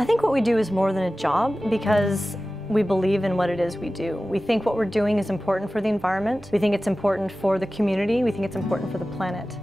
I think what we do is more than a job because we believe in what it is we do. We think what we're doing is important for the environment. We think it's important for the community. We think it's important for the planet.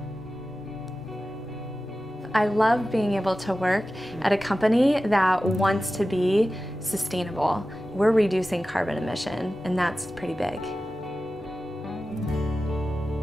I love being able to work at a company that wants to be sustainable. We're reducing carbon emission, and that's pretty big.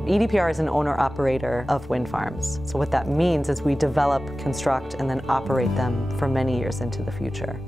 EDPR is an owner-operator of wind farms. So what that means is we develop, construct, and then operate them for many years into the future.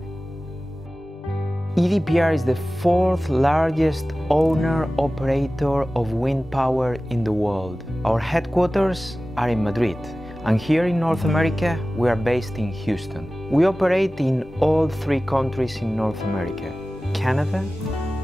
EDPR is the fourth largest owner-operator of wind power in the world. Our headquarters are in Madrid, and here in North America, we are based in Houston. We operate in all three countries in North America, Canada,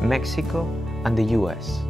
Mexico, and the US.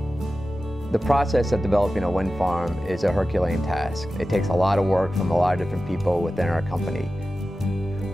The process of developing a wind farm is a Herculean task. It takes a lot of work from a lot of different people within our company.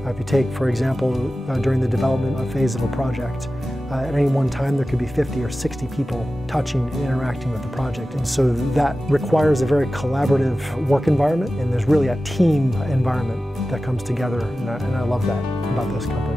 If you take, for example, uh, during the development phase of a project, uh, at any one time there could be 50 or 60 people touching and interacting with the project. And so that requires a very collaborative work environment and there's really a team environment that comes together and I, and I love that about this company.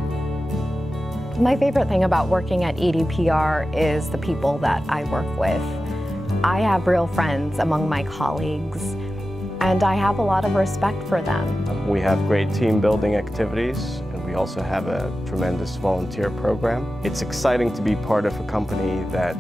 My favorite thing about working at EDPR is the people that I work with. I have real friends among my colleagues, and I have a lot of respect for them. We have great team building activities, and we also have a tremendous volunteer program. It's exciting to be part of a company that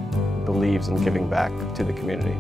believes in giving back to the community.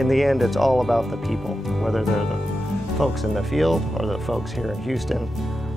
In the end, it's all about the people, whether they're the folks in the field or the folks here in Houston.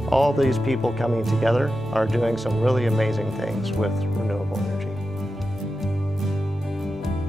All these people coming together are doing some really amazing things with renewable energy.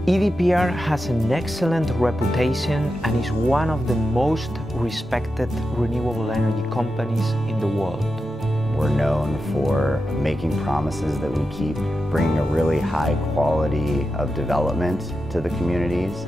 EDPR has an excellent reputation and is one of the most respected renewable energy companies in the world. We're known for making promises that we keep, bringing a really high quality of development to the communities.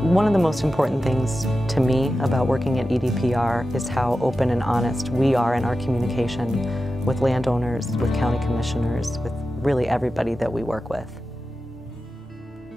One of the most important things to me about working at EDPR is how open and honest we are in our communication with landowners, with county commissioners, with really everybody that we work with.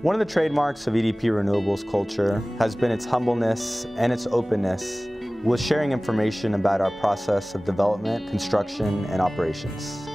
One of the trademarks of EDP Renewables culture has been its humbleness and its openness with sharing information about our process of development, construction, and operations.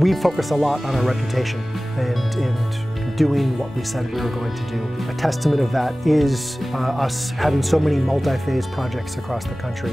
We focus a lot on our reputation and, and doing what we said we were going to do. A testament of that is uh, us having so many multi-phase projects across the country.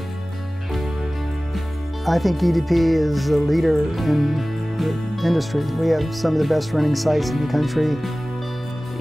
I think EDP is a leader in the industry. We have some of the best running sites in the country.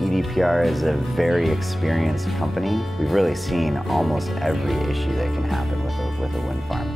EDPR is a very experienced company. We've really seen almost every issue that can happen with a, with a wind farm.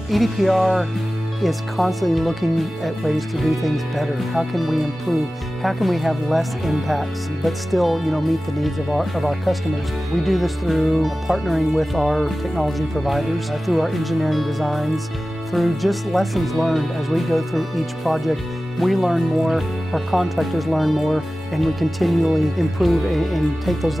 EDPR is constantly looking at ways to do things better. How can we improve? How can we have less impacts but still you know, meet the needs of our, of our customers? We do this through partnering with our technology providers, uh, through our engineering designs, through just lessons learned as we go through each project. We learn more, our contractors learn more, and we continually improve and, and take those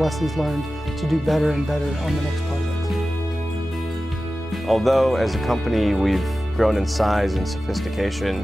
lessons learned to do better and better on the next project. Although as a company we've grown in size and sophistication,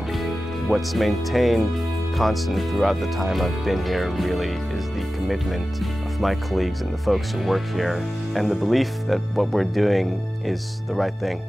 what's maintained constant throughout the time I've been here really is the commitment of my colleagues and the folks who work here and the belief that what we're doing is the right thing.